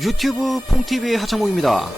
유튜브 퐁TV의 하창목입니다.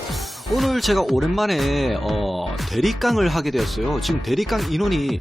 오늘 제가 오랜만에 어, 대립강을 하게 되었어요. 지금 대립강 인원이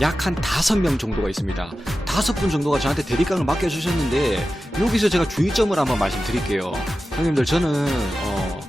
약 한 다섯 명 정도가 있습니다. 다섯 분 정도가 저한테 대립강을 맡겨주셨는데 여기서 제가 주의점을 한번 말씀드릴게요. 형님들 저는 어,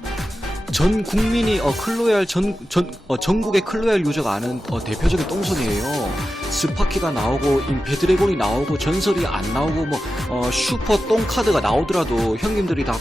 전 국민이 어, 클로얄 전, 전 어, 전국의 클로얄 유저가 아는 어, 대표적인 똥손이에요. 스파키가 나오고 임페드래곤이 나오고 전설이 안 나오고 뭐 어, 슈퍼 똥카드가 나오더라도 형님들이 다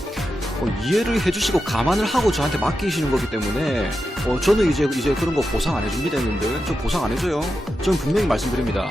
어, 이해를 해주시고 감안을 하고 저한테 맡기시는 거기 때문에 어, 저는 이제 이제 그런 거 보상 안 해줍니다 형님들. 저 보상 안 해줘요. 저는 분명히 말씀드립니다.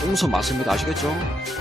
똥손 맞습니다. 아시겠죠?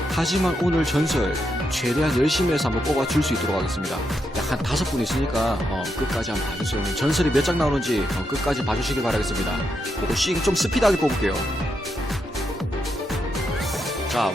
하지만 오늘 전설 최대한 열심히 해서 한번 뽑아줄 수 있도록 하겠습니다. 약 한 다섯 분 있으니까 어, 끝까지 한번 봐주세요. 전설이 몇 장 나오는지 어, 끝까지 봐주시길 바라겠습니다. 보고 씩좀 스피드하게 뽑을게요. 자,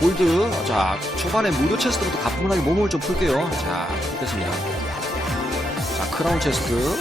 골드. 자, 초반에 무료 체스트부터 가뿐하게 몸을 좀 풀게요. 자, 됐습니다. 자, 크라운 체스트.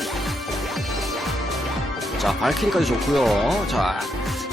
자, 발키리까지 좋고요. 자,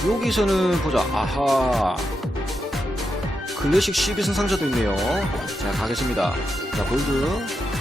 여기서는 보자. 아하. 클래식 12승 상자도 있네요. 자, 가겠습니다. 자, 골드,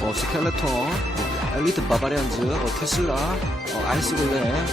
어, 스켈레톤, 어, 엘리트 바바리안즈, 어, 테슬라, 어, 아이스 골렘, 어,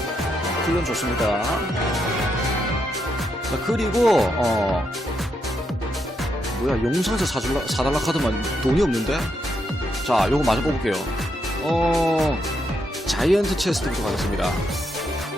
클론 좋습니다. 자, 그리고, 어, 뭐야, 용상자 사줄라, 사달라 카드만 돈이 없는데? 자, 요거 마저 뽑을게요. 어, 자이언트 체스트부터 가겠습니다.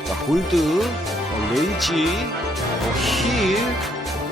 자, 골드, 어, 레이지, 어, 힐,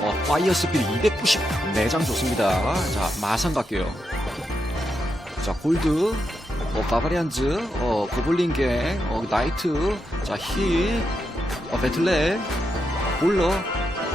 어, 파이어 스피드 294장 좋습니다. 자, 마상 갈게요. 자, 골드, 어, 바바리안즈, 어, 고블린갱, 어, 나이트, 자, 힐, 어, 배틀넷, 볼러,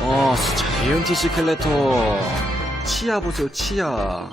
어, 자이언티 스켈레토, 치아 보세요, 치아.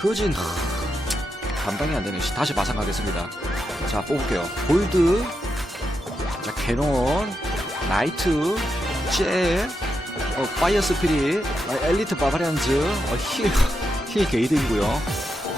그진, 하, 감당이 안 되네. 다시 마상 가겠습니다. 자, 뽑을게요. 골드, 자, 캐논, 나이트, ጄ, 어, 파이어 스피릿, 어, 엘리트 바바리안즈, 어, 힐, 힐 게이드이고요.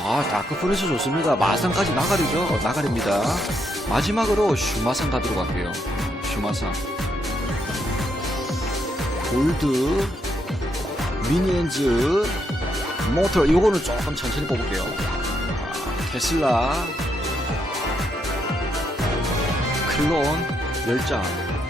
아, 다크 프린스 좋습니다. 마상까지 나가리죠? 어, 나가립니다. 마지막으로 슈마상 가도록 할게요. 슈마상. 골드, 미니엔즈, 모터, 요거는 조금 천천히 뽑을게요. 아, 테슬라, 클론, 10장,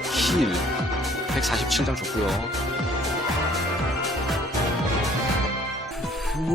힐, 147장 좋고요.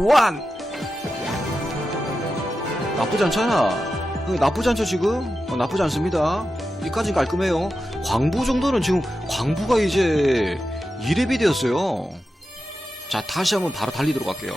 원! 나쁘지 않잖아. 어, 나쁘지 않죠, 지금? 어, 나쁘지 않습니다. 이까지 깔끔해요. 광부 정도는 지금, 광부가 이제 2렙이 되었어요. 자, 다시 한번 바로 달리도록 할게요.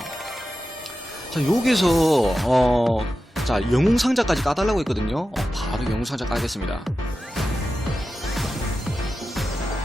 자, 여기서, 어, 자, 영웅 상자까지 까달라고 했거든요. 어, 바로 영웅 상자 까겠습니다.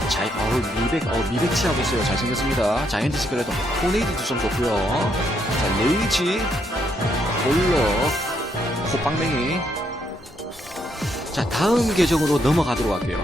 자, 어우, 미백, 어, 미백 치 하고 있어요. 잘생겼습니다. 자이언트 스켈레톤, 토네이드 두점 좋고요 자, 레이지, 볼러, 코빵맹이. 자, 다음 계정으로 넘어가도록 할게요.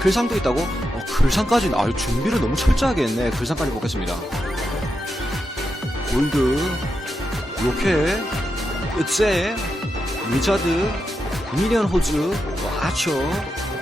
글상도 있다고? 어, 글상까지는, 아유, 준비를 너무 철저하게 했네. 글상까지 보겠습니다. 골드, 로켓, 으째, 위자드, 미니언 호즈, 어, 아처,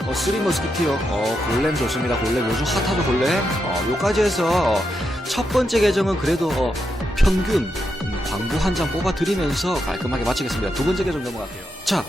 어, 쓰리 머스키티어, 어, 골렘 좋습니다. 골렘. 요즘 핫하죠, 골렘. 어, 요까지 해서, 어, 첫 번째 계정은 그래도, 어, 평균, 음, 광부 한장 뽑아드리면서 깔끔하게 마치겠습니다. 두 번째 계정 넘어갈게요. 자,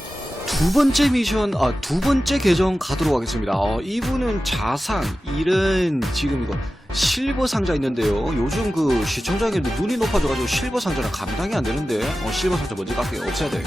두 번째 미션, 아, 두 번째 계정 가도록 하겠습니다. 어, 이분은 자상, 일은 지금 이거, 실버 상자 있는데요. 요즘 그 시청자님들 눈이 높아져가지고 실버 상자는 감당이 안 되는데, 어, 실버 상자 먼저 갈게요. 없애야 돼.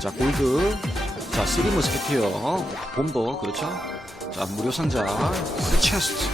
자, 골드. 자, 쓰리 머스케티어. 본버, 그렇죠? 자, 무료 상자. 체스트.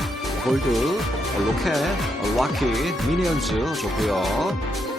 골드. 어, 로켓. 어, 와키. 미니언즈. 좋고요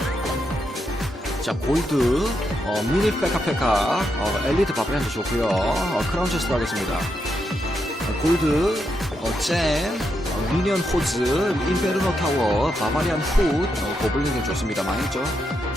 자, 골드. 어, 미니 페카페카. 어, 엘리트 바브리안즈 좋고요 어, 크라운 체스트 하겠습니다. 어, 골드. 어, 잼. 어, 미니언 호즈. 인페르노 타워. 바바리안 훗. 어, 고블린이 좋습니다. 망했죠?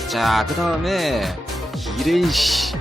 자, 그 다음에. 이레인 씨.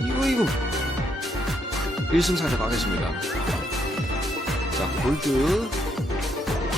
이거 이거 1승 상자 가겠습니다 자 골드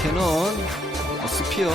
캐논 어, 스피어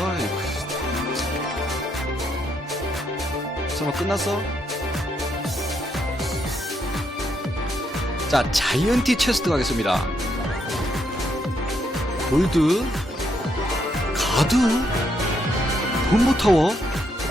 설마 끝났어? 자 자이언티 체스트 가겠습니다 골드 가드 본보타워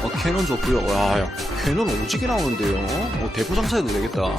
어, 캐논 좋고요. 와, 야, 캐논 오지게 나오는데요. 어, 대포장사해도 되겠다.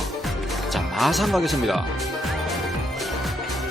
자, 마상 가겠습니다.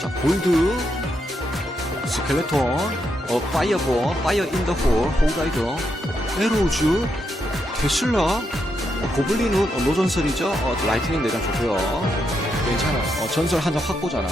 자, 골드, 스켈레톤, 어, 파이어볼, 파이어 인더 홀, 호가이더, 에로우즈, 어, 고블린은 어, 노전설이죠. 어, 라이트닝 내장 좋고요. 괜찮아. 어, 전설 한장 확보잖아.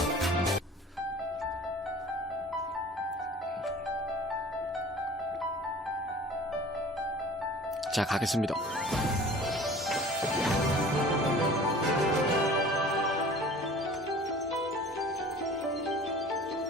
자, 가겠습니다.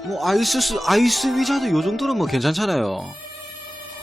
뭐 아이스 스- 아이스 위자드 요 정도는 뭐 괜찮잖아요.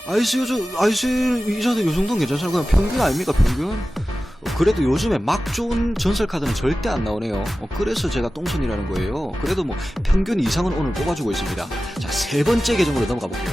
아이스 요즘 아이스 위자드 요 정도는 괜찮잖아요. 그냥 평균 아닙니까 평균? 어, 그래도 요즘에 막 좋은 전설 카드는 절대 안 나오네요. 어, 그래서 제가 똥손이라는 거예요. 그래도 뭐 평균 이상은 오늘 뽑아주고 있습니다. 자 세 번째 계정으로 넘어가 볼게요.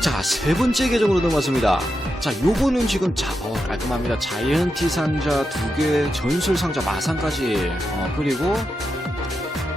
자, 세 번째 계정으로 넘어갔습니다. 자, 요거는 지금 자, 어, 깔끔합니다. 자이언티 상자 두 개, 전술 상자 마상까지, 어, 그리고,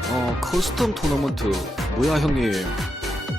어, 커스텀 토너먼트. 뭐야, 형님.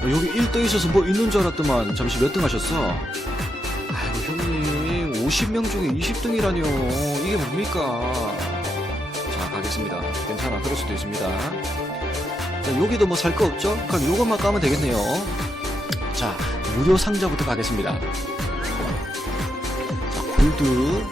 어, 여기 1등 있어서 뭐 있는 줄 알았더만, 잠시 몇 등 하셨어? 아이고, 형님, 50명 중에 20등이라뇨. 이게 뭡니까? 자, 가겠습니다. 괜찮아. 그럴 수도 있습니다. 자, 여기도 뭐 살 거 없죠? 그럼 요것만 까면 되겠네요. 자, 무료 상자부터 가겠습니다. 자, 골드.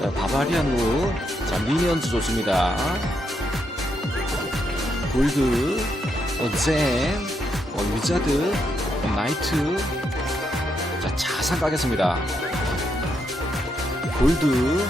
자, 바바리안루. 자, 미니언즈 좋습니다. 골드. 어, 젠. 어, 위자드. 어, 나이트. 자, 자산 가겠습니다. 골드.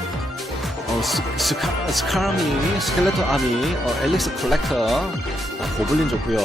어, 스, 스카, 스카미, 스켈레톤 아미, 어, 엘릭스 콜렉터, 아, 고블린 좋고요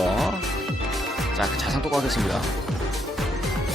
자, 그 자산 또 가겠습니다.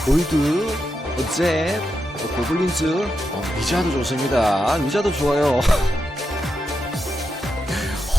골드, 어, 잽, 어, 고블린즈, 어, 위자도 좋습니다. 위자도 좋아요.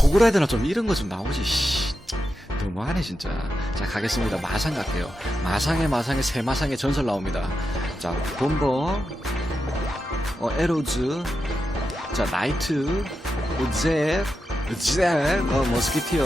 호그라이드나 좀 이런 거 좀 나오지, 씨. 너무하네, 진짜. 자, 가겠습니다. 마상 갈게요. 마상에 마상에 새 마상에 전설 나옵니다. 자, 본버, 어, 에로즈, 자, 나이트, 어, 잽, 잽, 어, 머스키티어,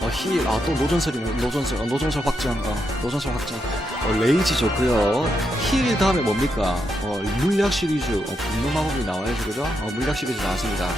어, 힐, 아, 또 노전설이네, 노전설, 어, 노전설 확정, 어, 노전설 확정, 어, 레이지 좋고요 힐 다음에 뭡니까? 어, 물약 시리즈, 어, 분노 마법이 나와야죠, 그죠? 어, 물약 시리즈 나왔습니다.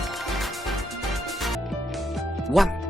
완!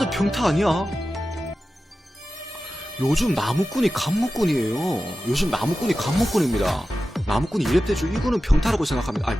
이거도 평타 아니야? 요즘 나무꾼이 간무꾼이에요. 요즘 나무꾼이 간무꾼입니다. 나무꾼이 이랩대죠. 이거는 평타라고 생각합니다. 아,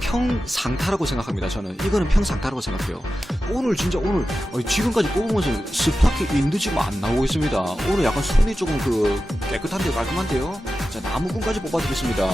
평상타라고 생각합니다. 저는 이거는 평상타라고 생각해요. 오늘 진짜 오늘 어, 지금까지 뽑으면서 스파크 인도 지금 안 나오고 있습니다. 오늘 약간 손이 조금 그 깨끗한데요, 깔끔한데요. 자 나무꾼까지 뽑아드리겠습니다.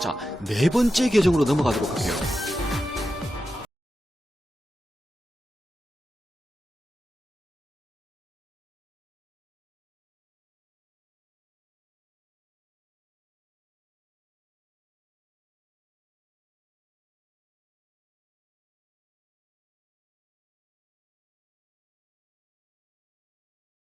자 네 번째 계정으로 넘어가도록 할게요.